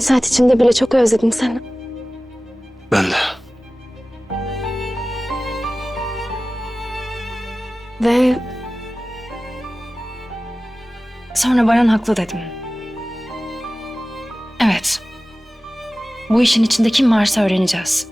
Birkaç saat içinde bile çok özledim seni. Ben de. Ve sonra Baran haklı dedim. Evet. Bu işin içinde kim varsa öğreneceğiz.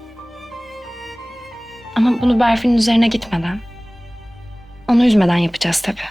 Ama bunu Berfin'in üzerine gitmeden, onu üzmeden yapacağız tabii.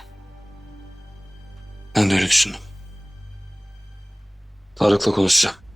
Ben de öyle düşündüm. Tarık'la konuşacağım.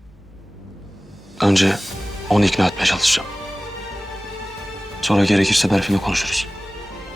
Önce onu ikna etmeye çalışacağım. Sonra gerekirse Berfin'le konuşuruz.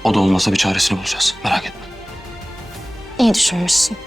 O da olmasa bir çaresini bulacağız. Merak etme. İyi düşünmüşsün.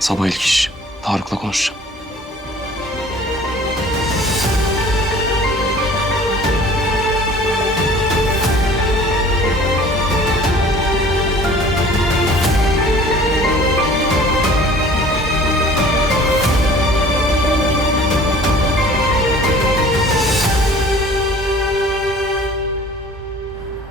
Sabah ilk iş Tarık'la konuşacağım.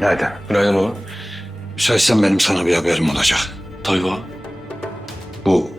Günaydın. Günaydın baba. Müsaitsen benim sana bir haberim olacak. Tabii baba. Bu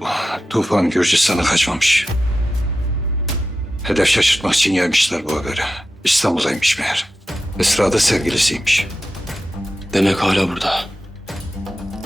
Tufan Gürcistan'a kaçmamış. Hedef şaşırtmak için yaymışlar bu haberi. İstanbul'daymış meğer. Esra da sevgilisiymiş. Demek hala burada.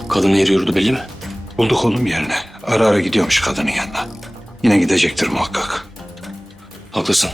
Kadının yeri yurdu belli mi? Bulduk oğlum yerine. Ara ara gidiyormuş kadının yanına. Yine gidecektir muhakkak. Haklısın.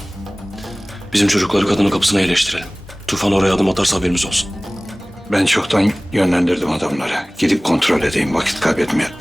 Bizim çocukları kadının kapısına yerleştirelim. Tufan oraya adım atarsa haberimiz olsun. Ben çoktan yönlendirdim adamları. Gidip kontrol edeyim vakit kaybetmeyelim.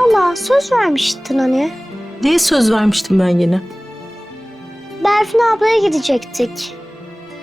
Allah söz vermiştin hani. Neye söz vermiştim ben yine? Berfin ablaya gidecektik.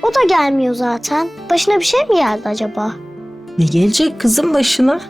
O da gelmiyor zaten. Başına bir şey mi geldi acaba? Ne gelecek kızın başına?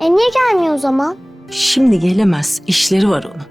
E niye gelmiyor o zaman? Şimdi gelemez. İşleri var onun.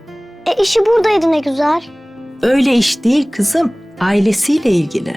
E işi buradaydı ne güzel. Öyle iş değil kızım. Ailesiyle ilgili.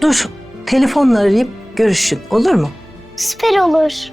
Dur. Telefonla arayıp görüşün. Olur mu? Süper olur.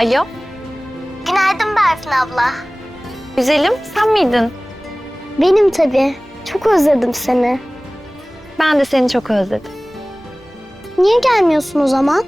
Alo, Günaydın Berfin abla. güzelim sen miydin? Benim tabii. Çok özledim seni. Ben de seni çok özledim. Niye gelmiyorsun o zaman?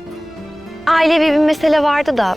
Ailevi bir mesele vardı da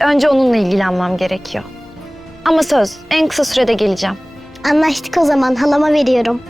önce onunla ilgilenmem gerekiyor. Ama söz en kısa sürede geleceğim. Anlaştık o zaman. Halama veriyorum.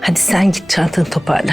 Hadi sen git çantanı toparla.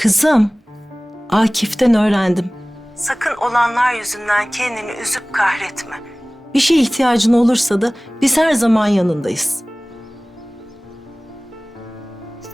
Kızım, Akif'ten öğrendim. Sakın olanlar yüzünden kendini üzüp kahretme. Bir şeye ihtiyacın olursa da biz her zaman yanındayız.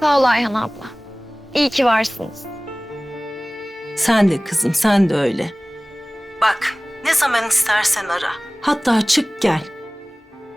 Sağ ol Ayhan abla. İyi ki varsınız. Sen de kızım, sen de öyle. Bak, ne zaman istersen ara. Hatta çık gel.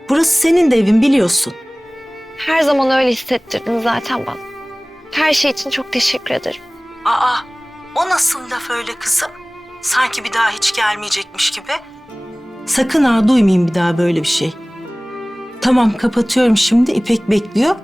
Burası senin de evin biliyorsun. Her zaman öyle hissettirdin zaten bana. Her şey için çok teşekkür ederim. Aa, o nasıl laf öyle kızım? Sanki bir daha hiç gelmeyecekmiş gibi. Sakın ha duymayayım bir daha böyle bir şey. Tamam kapatıyorum şimdi. İpek bekliyor.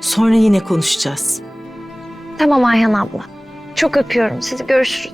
Sonra yine konuşacağız. Tamam Ayhan abla. Çok öpüyorum sizi. Görüşürüz.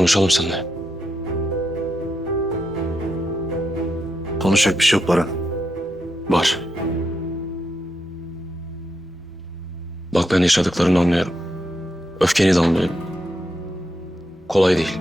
Konuşalım seninle. Konuşacak bir şey yok Baran. Var. Bak ben yaşadıklarını anlıyorum. Öfkeni de anlıyorum. Kolay değil.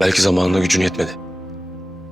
Belki zamanında gücün yetmedi.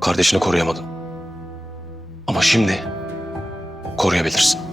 Kardeşini koruyamadın. Ama şimdi koruyabilirsin.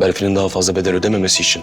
Berfin'in daha fazla bedel ödememesi için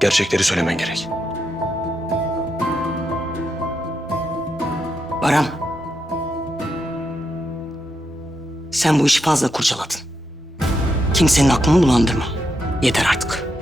gerçekleri söylemen gerek. Baran. Sen bu işi fazla kurcaladın. Kimsenin aklını bulandırma. Yeter artık.